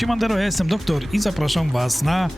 Siemandero, ja jestem doktor i zapraszam was na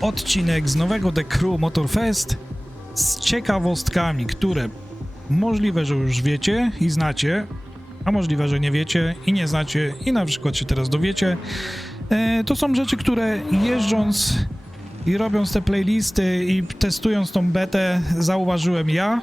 odcinek z nowego The Crew Motorfest z ciekawostkami, które możliwe, że już wiecie i znacie, a możliwe, że nie wiecie i nie znacie i na przykład się teraz dowiecie. E, to są rzeczy, które jeżdżąc i robiąc te playlisty i testując tą betę zauważyłem ja.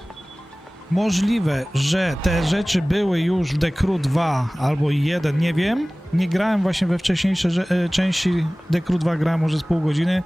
Możliwe, że te rzeczy były już w The Crew 2 albo 1, nie wiem. Nie grałem właśnie we wcześniejsze e, części The Crew 2, grałem może z pół godziny.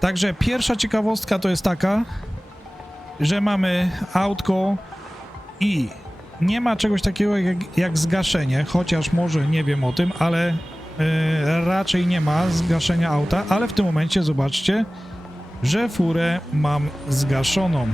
Także pierwsza ciekawostka to jest taka, że mamy autko i nie ma czegoś takiego jak, jak zgaszenie, chociaż może nie wiem o tym, ale e, raczej nie ma zgaszenia auta, ale w tym momencie zobaczcie, że furę mam zgaszoną.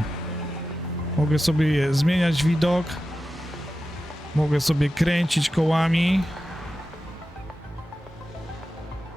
Mogę sobie zmieniać widok. Mogę sobie kręcić kołami.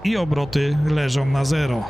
I obroty leżą na zero.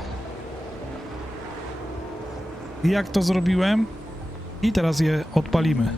Jak to zrobiłem? I teraz je odpalimy.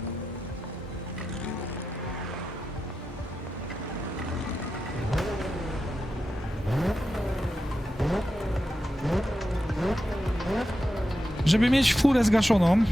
Żeby mieć furę zgaszoną,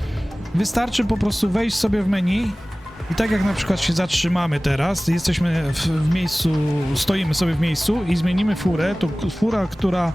wystarczy po prostu wejść sobie w menu i tak jak na przykład się zatrzymamy teraz, jesteśmy w, w miejscu, stoimy sobie w miejscu i zmienimy furę, to fura, która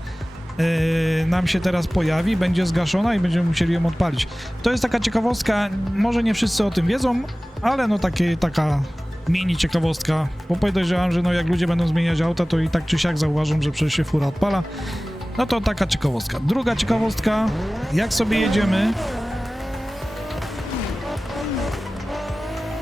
e, nam się teraz pojawi, będzie zgaszona i będziemy musieli ją odpalić. To jest taka ciekawostka, może nie wszyscy o tym wiedzą, ale no takie, taka mini ciekawostka, bo podejrzewam, że no jak ludzie będą zmieniać auta, to i tak czy siak zauważą, że przecież się fura odpala. No to taka ciekawostka. Druga ciekawostka, jak sobie jedziemy,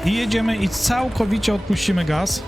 I jedziemy i całkowicie odpuścimy gaz.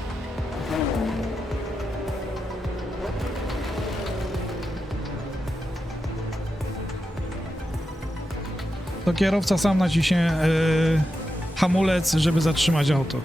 To kierowca sam naciśnie yy, hamulec, żeby zatrzymać auto.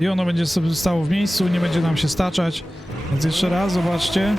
I ono będzie sobie stało w miejscu, nie będzie nam się staczać. Więc jeszcze raz, zobaczcie.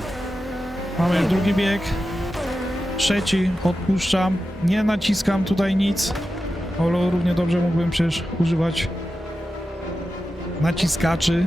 Mamy drugi bieg. Trzeci, odpuszczam. Nie naciskam tutaj nic. Ale równie dobrze mógłbym przecież używać naciskaczy.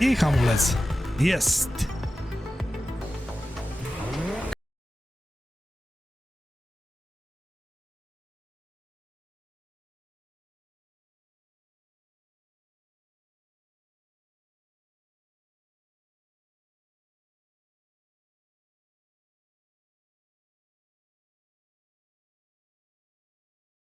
I hamulec. Jest.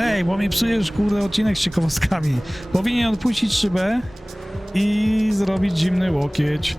Ej, bo mi psujesz kurde odcinek z ciekawostkami. Powinien odpuścić szybę i zrobić zimny łokieć.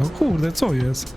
No kurde, co jest?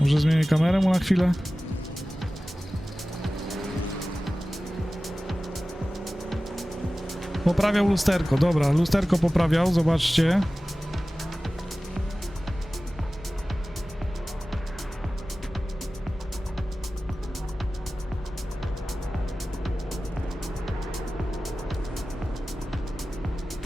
Może zmienię kamerę mu na chwilę? Poprawiał lusterko, dobra, lusterko poprawiał, zobaczcie.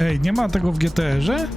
Ej, nie ma tego w GTR-ze?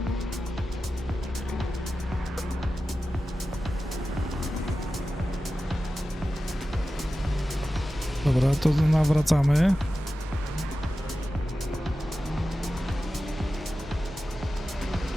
Dobra, to nawracamy.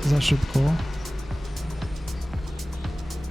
Za szybko.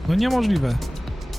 No niemożliwe.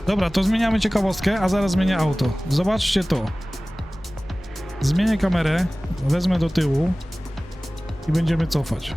Dobra, to zmieniamy ciekawostkę, a zaraz zmienię auto. Zobaczcie to. Zmienię kamerę, wezmę do tyłu i będziemy cofać.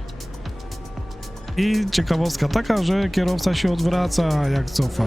I ciekawostka taka, że kierowca się odwraca jak cofa.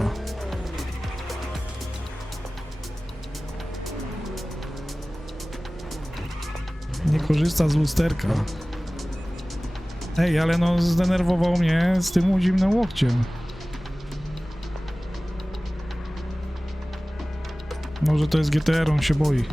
Nie korzysta z lusterka. Ej, ale no zdenerwował mnie z tym zimnym łokciem. Może to jest GTR, on się boi.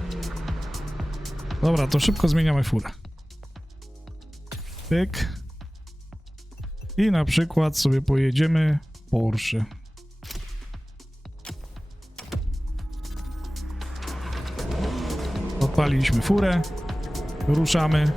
Dobra, to szybko zmieniamy furę. I na przykład sobie pojedziemy Porsche. Odpaliliśmy furę. Ruszamy.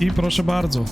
I proszę bardzo.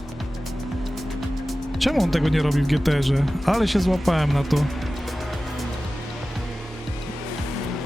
Czemu on tego nie robi w GTR-ze? Ale się złapałem na to.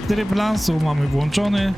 Tryb lansu mamy włączony.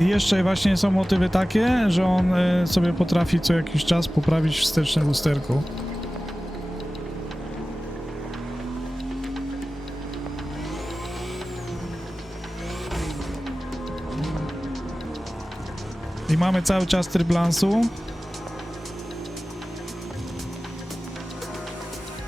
I jeszcze właśnie są motywy takie, że on e, sobie potrafi co jakiś czas poprawić wsteczne lusterko. I mamy cały czas tryb lansu.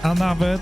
A nawet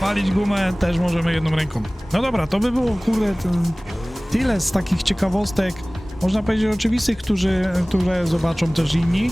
palić gumę też możemy jedną ręką. No dobra, to by było kurde tyle z takich ciekawostek, można powiedzieć oczywistych, którzy, które zobaczą też inni.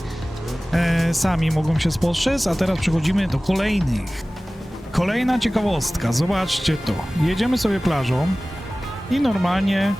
E, sami mogą się spostrzec, a teraz przechodzimy do kolejnych. Kolejna ciekawostka, zobaczcie to. Jedziemy sobie plażą i normalnie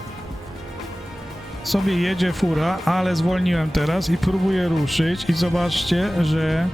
sobie jedzie fura, ale zwolniłem teraz i próbuję ruszyć i zobaczcie, że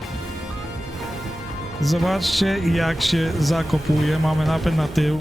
zobaczcie jak się zakopuje. Mamy napęd na tył.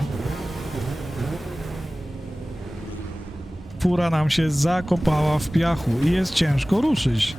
Fura nam się zakopała w piachu i jest ciężko ruszyć.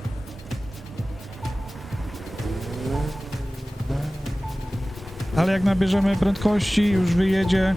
Ale jak nabierzemy prędkości, już wyjedzie,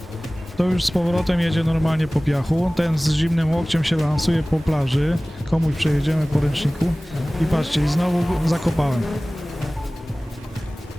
to już z powrotem jedzie normalnie po piachu. Ten z zimnym łokciem się lansuje po plaży. Komuś przejedziemy po ręczniku. I patrzcie, i znowu zakopałem.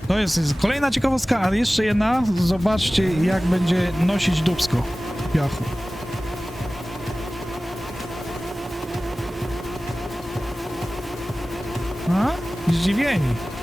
To jest, jest kolejna ciekawostka, ale jeszcze jedna. Zobaczcie, jak będzie nosić dubsko w piachu. A? Zdziwieni.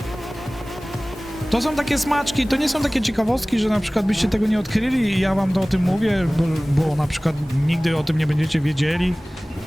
To są takie smaczki, to nie są takie ciekawostki, że na przykład byście tego nie odkryli i ja wam to o tym mówię, bo, bo na przykład nigdy o tym nie będziecie wiedzieli,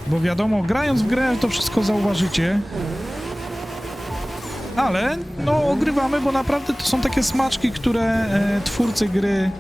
bo wiadomo, grając w grę to wszystko zauważycie. Ale, no, ogrywamy, bo naprawdę to są takie smaczki, które e, twórcy gry,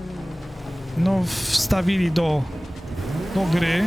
no, wstawili do, do gry.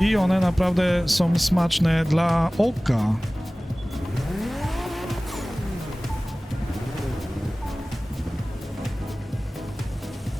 I one naprawdę są smaczne dla oka.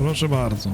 Proszę bardzo.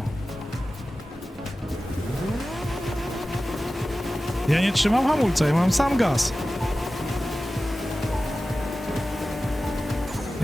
Ja nie trzymam hamulca, ja mam sam gaz.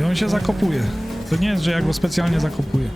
I on się zakopuje. To nie jest, że ja go specjalnie zakopuję.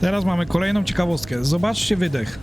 Teraz mamy kolejną ciekawostkę. Zobaczcie wydech.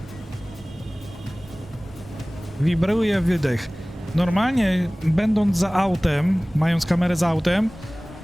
Wibruje wydech. Normalnie, będąc za autem, mając kamerę za autem,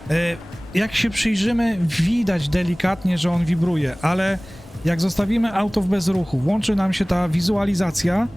e, jak się przyjrzymy, widać delikatnie, że on wibruje, ale jak zostawimy auto w bezruchu, włączy nam się ta wizualizacja,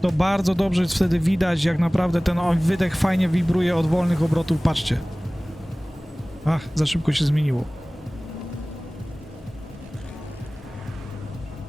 to bardzo dobrze jest wtedy widać, jak naprawdę ten wydech fajnie wibruje od wolnych obrotów. Patrzcie. Ach, za szybko się zmieniło.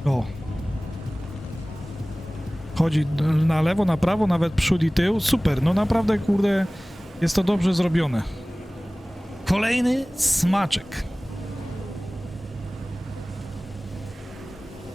O, chodzi na lewo, na prawo, nawet przód i tył. Super, no naprawdę, kurde, jest to dobrze zrobione. Kolejny smaczek.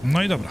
No i dobra.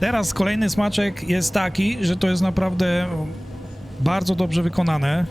Teraz kolejny smaczek jest taki, że to jest naprawdę bardzo dobrze wykonane.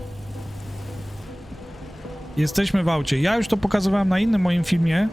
Jesteśmy w aucie. Ja już to pokazywałem na innym moim filmie,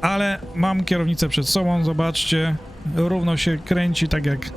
ale mam kierownicę przed sobą, zobaczcie równo się kręci tak jak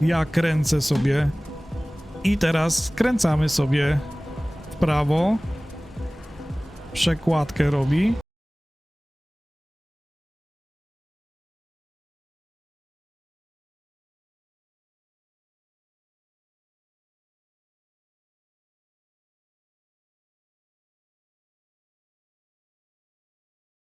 ja kręcę sobie. I teraz skręcamy sobie w prawo. Przekładkę robi.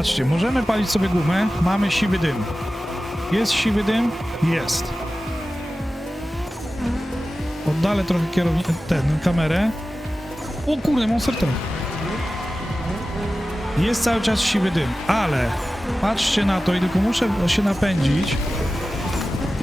Patrzcie, możemy palić sobie gumę, mamy siwy dym. Jest siwy dym? Jest. Oddalę trochę kierownicę, ten, kamerę. O kurde, Monster Truck. Jest cały czas siwy dym, ale patrzcie na to i tylko muszę się napędzić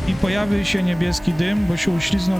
i pojawi się niebieski dym, bo się uślizną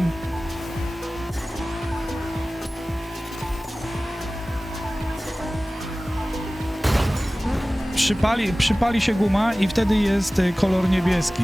przypali, przypali się guma i wtedy jest y, kolor niebieski.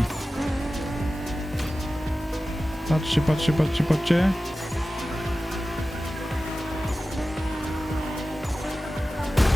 Patrzcie, patrzcie, patrzcie, patrzcie.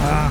A.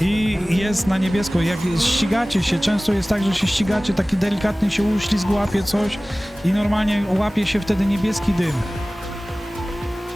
I jest na niebiesko. Jak ścigacie się, często jest tak, że się ścigacie, taki delikatny się uślizg łapie coś i normalnie łapie się wtedy niebieski dym.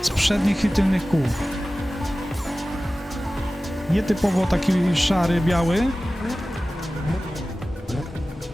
Z przednich i tylnych kół. Nietypowo taki szary, biały.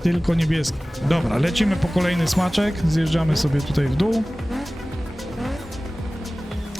Tylko niebieski. Dobra, lecimy po kolejny smaczek. Zjeżdżamy sobie tutaj w dół.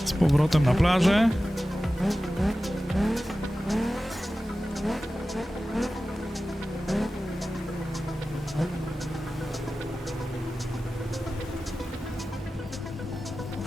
Z powrotem na plażę.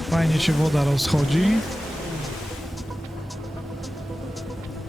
Fajnie się woda rozchodzi.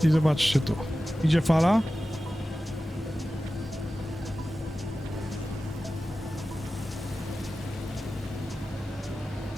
I zobaczcie tu. Idzie fala.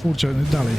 Kurczę, dalej.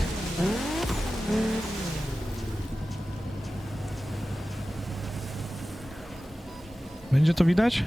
Będzie to widać?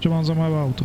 Czy mam za małe auto?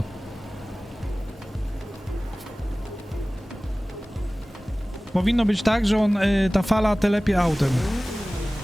Powinno być tak, że on, y, ta fala telepie autem.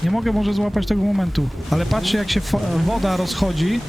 Nie mogę może złapać tego momentu, ale patrzę jak się woda rozchodzi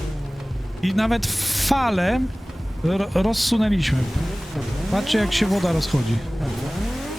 i nawet falę ro- rozsunęliśmy. Patrzcie jak się woda rozchodzi.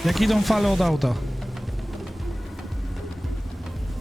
Jak idą fale od auta.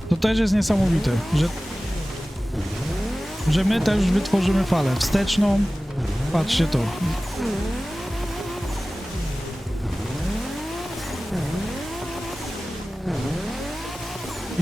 To też jest niesamowite, że że my też wytworzymy falę wsteczną. Patrzcie to.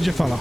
Idzie fala.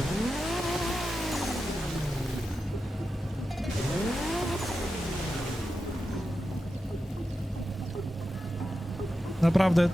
Naprawdę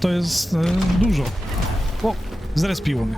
to jest e, dużo. O, zrespiło mnie.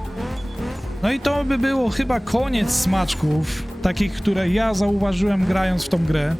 No i to by było chyba koniec smaczków, takich, które ja zauważyłem grając w tą grę.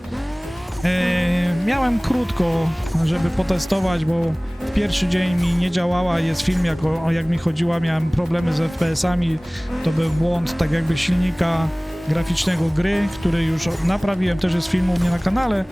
E, miałem krótko, żeby potestować, bo pierwszy dzień mi nie działała, jest film jak, jak mi chodziła, miałem problemy z FPS-ami, to był błąd tak jakby silnika graficznego gry, który już naprawiłem, też jest film u mnie na kanale.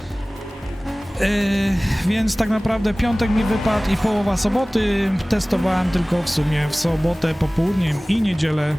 E, więc tak naprawdę piątek mi wypadł i połowa soboty. Testowałem tylko w sumie w sobotę popołudniem i niedzielę.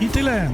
I tyle.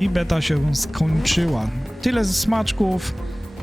I beta się skończyła. Tyle z smaczków.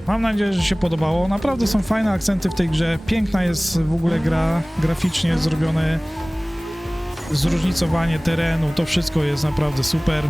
Mam nadzieję, że się podobało. Naprawdę są fajne akcenty w tej grze. Piękna jest w ogóle gra, graficznie zrobione zróżnicowanie terenu. To wszystko jest naprawdę super.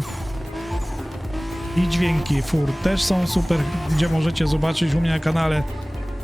I dźwięki fur też są super, gdzie możecie zobaczyć u mnie na kanale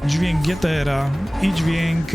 dźwięk GTR-a i dźwięk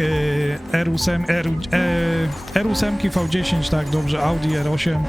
e, R8, R, e, R8 V10, tak dobrze, Audi R8.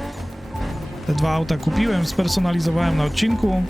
Te dwa auta kupiłem, spersonalizowałem na odcinku.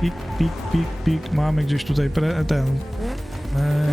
Pik, pik, pik, pik, mamy gdzieś tutaj pre, ten e,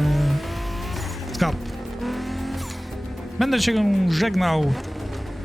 skarb. Będę się żegnał.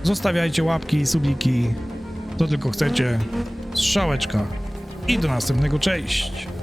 Zostawiajcie łapki, subiki, to tylko chcecie. Strzałeczka. I do następnego, cześć!